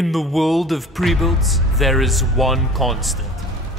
In the world of pre-builds, there is one constant.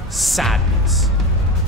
Sadness.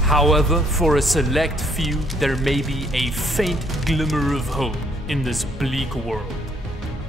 However, for a select few, there may be a faint glimmer of hope in this bleak world.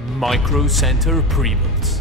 Micro Center pre-builds.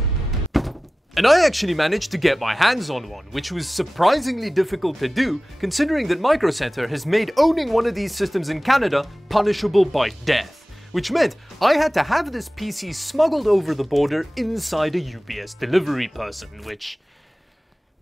And I actually managed to get my hands on one, which was surprisingly difficult to do, considering that Micro Center has made owning one of these systems in Canada punishable by death which meant I had to have this PC smuggled over the border inside a UPS delivery person, which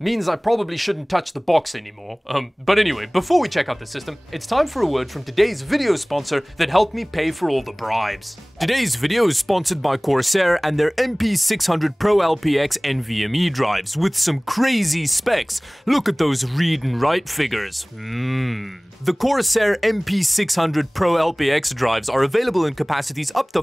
means I probably shouldn't touch the box anymore. Um, but anyway, before we check out the system, it's time for a word from today's video sponsor that helped me pay for all the bribes. Today's video is sponsored by Corsair and their MP600 Pro LPX NVMe drives with some crazy specs. Look at those read and write figures. Mmm. The Corsair MP600 Pro LPX drives are available in capacities up to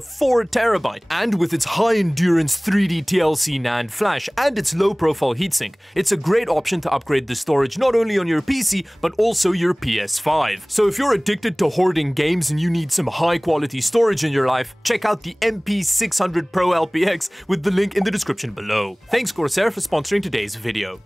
4TB, and with its high-endurance 3D TLC NAND flash and its low-profile heatsink, it's a great option to upgrade the storage not only on your PC, but also your PS5. So if you're addicted to hoarding games and you need some high-quality storage in your life, check out the MP600 Pro LPX with the link in the description below. Thanks Corsair for sponsoring today's video.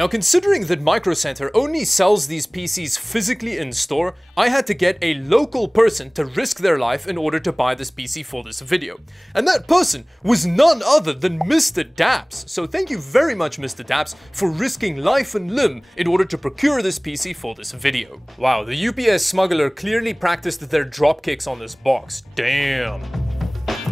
Now considering that Micro Center only sells these PCs physically in store, I had to get a local person to risk their life in order to buy this PC for this video. And that person was none other than Mr. Dapz. So thank you very much Mr. Dapz for risking life and limb in order to procure this PC for this video. Wow, the UPS smuggler clearly practiced their drop kicks on this box. Damn.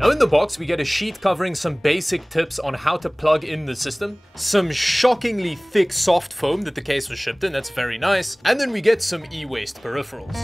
Now in the box, we get a sheet covering some basic tips on how to plug in the system, some shockingly thick soft foam that the case was shipped in, that's very nice, and then we get some e-waste peripherals.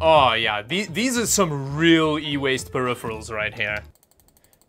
Oh yeah, th these are some real e-waste peripherals right here.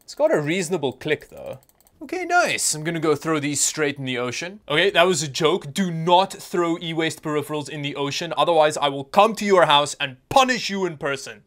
It's got a reasonable click though. Okay, nice. I'm gonna go throw these straight in the ocean. Okay, that was a joke. Do not throw e-waste peripherals in the ocean, otherwise I will come to your house and punish you in person.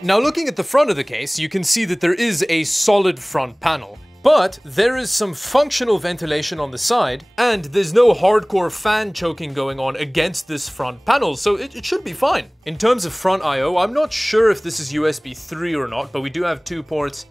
Now looking at the front of the case, you can see that there is a solid front panel. But there is some functional ventilation on the side, and there's no hardcore fan choking going on against this front panel, so it, it, should be fine. In terms of front I.O., I'm not sure if this is USB 3 or not, but we do have two ports,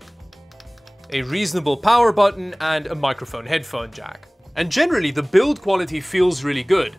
a reasonable power button, and a microphone headphone jack. And generally, the build quality feels really good.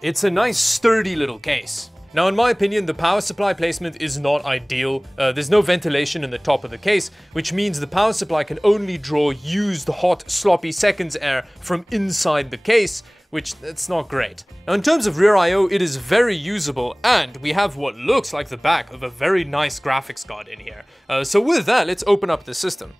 It's a nice sturdy little case. Now, in my opinion, the power supply placement is not ideal. Uh, there's no ventilation in the top of the case, which means the power supply can only draw used hot, sloppy seconds air from inside the case, which that's not great. Now, in terms of rear I.O., it is very usable, and we have what looks like the back of a very nice graphics card in here. Uh, so with that, let's open up the system.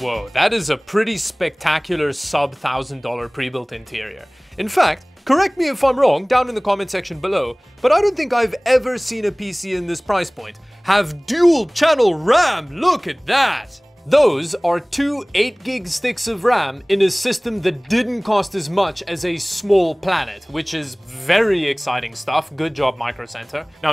Whoa, that is a pretty spectacular sub $1,000 pre-built interior. In fact, correct me if I'm wrong down in the comment section below, but I don't think I've ever seen a PC in this price point have dual channel RAM, look at that! Those are two 8 gig sticks of RAM in a system that didn't cost as much as a small planet, which is very exciting stuff. Good job, Micro Center. Now,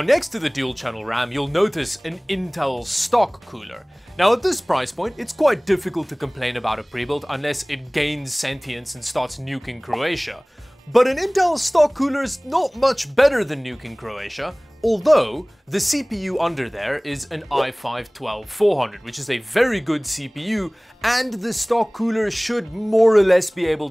next to the dual channel RAM, you'll notice an Intel stock cooler. Now at this price point, it's quite difficult to complain about a pre-built unless it gains sentience and starts nuking Croatia. But an Intel stock cooler is not much better than nuking Croatia, Although, the CPU under there is an i5-12400, which is a very good CPU, and the stock cooler should more or less be able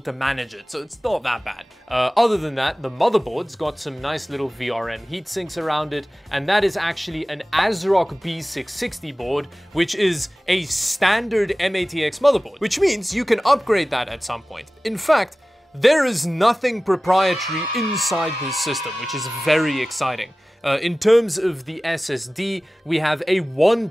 to manage it, so it's not that bad. Uh, other than that, the motherboard's got some nice little VRM heatsinks around it, and that is actually an ASRock B660 board, which is a standard M-ATX motherboard, which means you can upgrade that at some point. In fact, there is nothing proprietary inside this system, which is very exciting. Uh, in terms of the SSD, we have a 1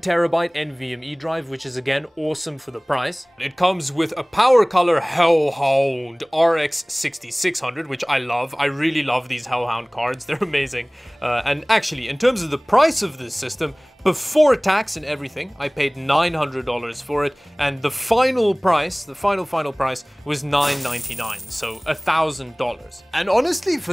terabyte NVMe drive, which is again awesome for the price. It comes with a PowerColor Hellhound RX 6600, which I love. I really love these Hellhound cards, they're amazing. Uh, and actually, in terms of the price of this system, before tax and everything, I paid $900 for it, and the final price, the final final price, was 999, so $1,000. And honestly, for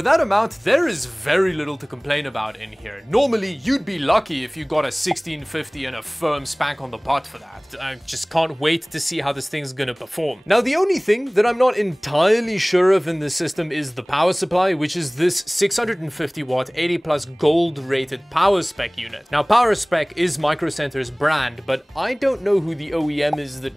that amount, there is very little to complain about in here. Normally, you'd be lucky if you got a 1650 and a firm spank on the butt for that. I just can't wait to see how this thing's gonna perform. Now, the only thing that I'm not entirely sure of in this system is the power supply, which is this 650 watt, 80 plus gold rated PowerSpec unit. Now, PowerSpec is Micro Center's brand, but I don't know who the OEM is that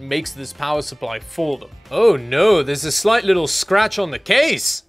makes this power supply for them. Oh no, there's a slight little scratch on the case.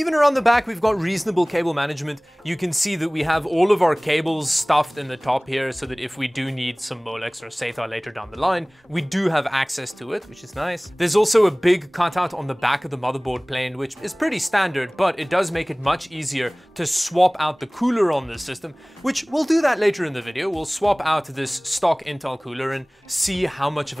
Even around the back, we've got reasonable cable management. You can see that we have all of our cables stuffed in the top here so that if we do need some Molex or SATA later down the line, we do have access to it, which is nice. There's also a big cutout on the back of the motherboard plane, which is pretty standard, but it does make it much easier to swap out the cooler on this system, which we'll do that later in the video. We'll swap out this stock Intel cooler and see how much of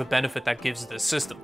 a benefit that gives this system.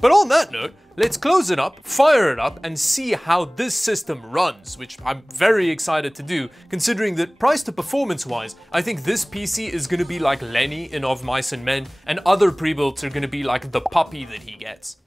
But on that note, let's close it up, fire it up, and see how this system runs, which I'm very excited to do, considering that price to performance wise, I think this PC is gonna be like Lenny in Of Mice and Men, and other pre-builds are gonna be like the puppy that he gets.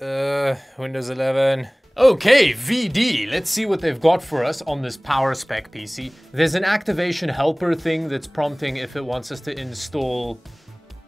Uh, Windows 11. Okay, VD, let's see what they've got for us on this PowerSpec PC. There's an activation helper thing that's prompting if it wants us to install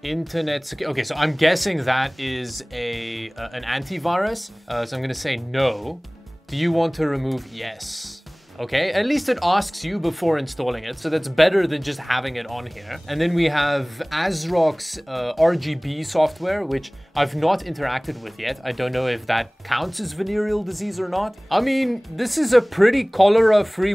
internet security. Okay, so I'm guessing that is a uh, an antivirus. Uh, so I'm gonna say no. Do you want to remove yes? Okay, at least it asks you before installing it, so that's better than just having it on here. And then we have ASRock's uh, RGB software, which I've not interacted with yet. I don't know if that counts as venereal disease or not. I mean, this is a pretty cholera-free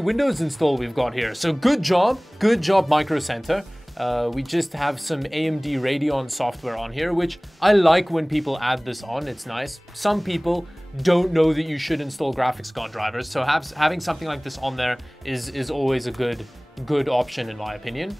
Windows install we've got here, so good job. Good job, Micro Center. Uh, we just have some AMD Radeon software on here, which I like when people add this on. It's nice. Some people don't know that you should install graphics card drivers. So have, having something like this on there is, is always a good, good option in my opinion.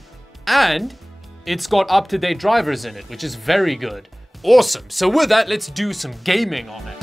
And it's got up-to-date drivers in it, which is very good. Awesome. So with that, let's do some gaming on it.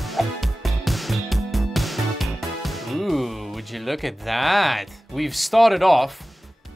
Ooh, would you look at that? We've started off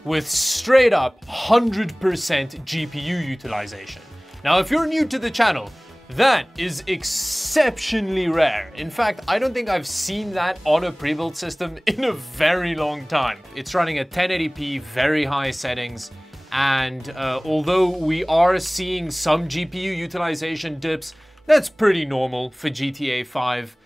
with straight up 100% GPU utilization. Now, if you're new to the channel, that is exceptionally rare. In fact, I don't think I've seen that on a pre-built system in a very long time. It's running at 1080p, very high settings, and uh, although we are seeing some GPU utilization dips, that's pretty normal for GTA 5.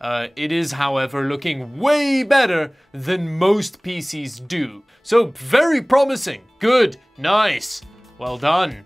Uh, it is, however, looking way better than most PCs do. So very promising, good, nice, well done.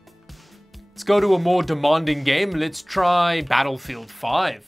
Let's go to a more demanding game. Let's try Battlefield 5.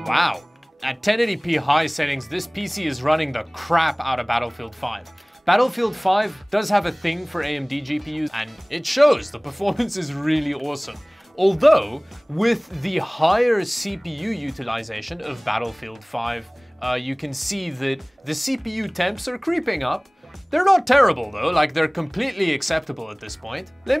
Wow. At 1080p high settings, this PC is running the crap out of Battlefield 5. Battlefield 5 does have a thing for AMD GPUs, and it shows. The performance is really awesome. Although, with the higher CPU utilization of Battlefield 5, uh, you can see that the CPU temps are creeping up, they're not terrible though, like they're completely acceptable at this point. Let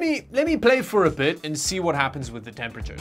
me, let me play for a bit and see what happens with the temperatures.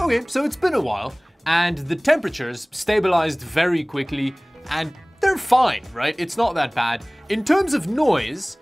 Okay, so it's been a while and the temperatures stabilized very quickly and they're fine, right? It's not that bad. In terms of noise,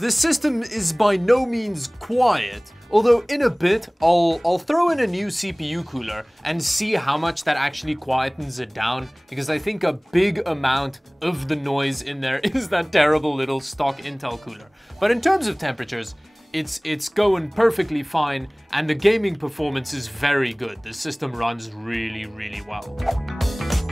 the system is by no means quiet, Although in a bit, I'll, I'll throw in a new CPU cooler and see how much that actually quietens it down because I think a big amount of the noise in there is that terrible little stock Intel cooler. But in terms of temperatures, it's, it's going perfectly fine and the gaming performance is very good. The system runs really, really well.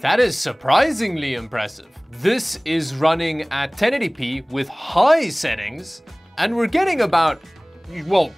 That is surprisingly impressive. This is running at 1080p with high settings and we're getting about, well,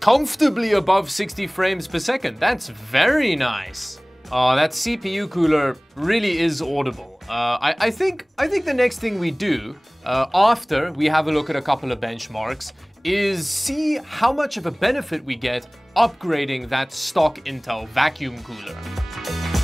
comfortably above 60 frames per second. That's very nice. Oh, that CPU cooler really is audible. Uh, I, I, think I think the next thing we do uh, after we have a look at a couple of benchmarks is see how much of a benefit we get upgrading that stock Intel vacuum cooler.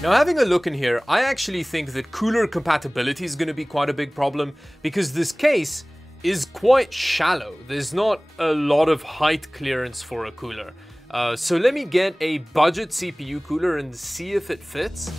Now having a look in here, I actually think that cooler compatibility is going to be quite a big problem because this case is quite shallow. There's not a lot of height clearance for a cooler. Uh, so let me get a budget CPU cooler and see if it fits.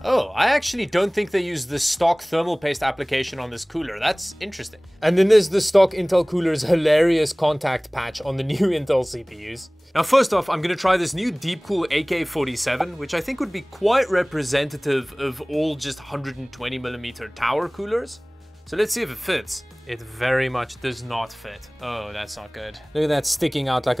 Oh, I actually don't think they use the stock thermal paste application on this cooler. That's interesting. And then there's the stock Intel cooler's hilarious contact patch on the new Intel CPUs. Now, first off, I'm gonna try this new Deepcool AK-47, which I think would be quite representative of all just 120 millimeter tower coolers. So let's see if it fits. It very much does not fit. Oh, that's not good. Look at that sticking out like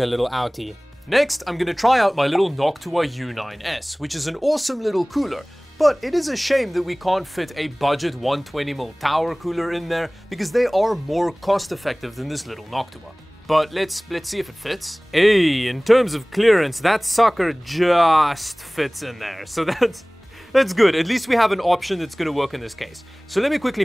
a little outie. Next, I'm gonna try out my little Noctua U9S, which is an awesome little cooler, but it is a shame that we can't fit a budget 120mm tower cooler in there because they are more cost effective than this little Noctua. But let's let's see if it fits. Hey, in terms of clearance, that sucker just fits in there. So that's that's good. At least we have an option that's going to work in this case. So let me quickly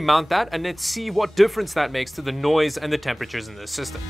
mount that and let's see what difference that makes to the noise and the temperatures in this system.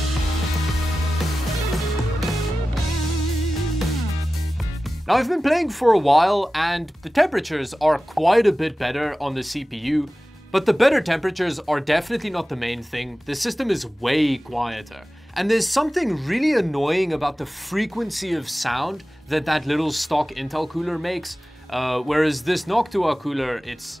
Now I've been playing for a while and the temperatures are quite a bit better on the CPU, but the better temperatures are definitely not the main thing. The system is way quieter. And there's something really annoying about the frequency of sound that that little stock Intel cooler makes, uh, whereas this Noctua cooler, it's,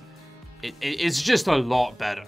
it, it's just a lot better.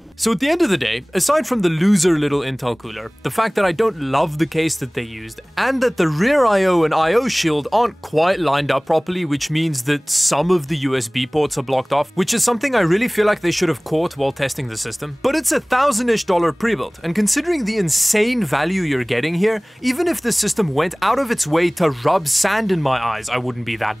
So at the end of the day, aside from the loser little Intel cooler, the fact that I don't love the case that they used, and that the rear I.O. and I.O. shield aren't quite lined up properly, which means that some of the USB ports are blocked off, which is something I really feel like they should have caught while testing the system. But it's a thousand-ish dollar pre-built, and considering the insane value you're getting here, even if the system went out of its way to rub sand in my eyes, I wouldn't be that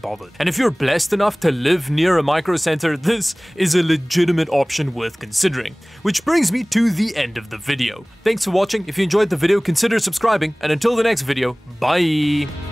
bothered. And if you're blessed enough to live near a micro center, this is a legitimate option worth considering. Which which brings me to the end of the video. Thanks for watching, if you enjoyed the video consider subscribing, and until the next video, bye!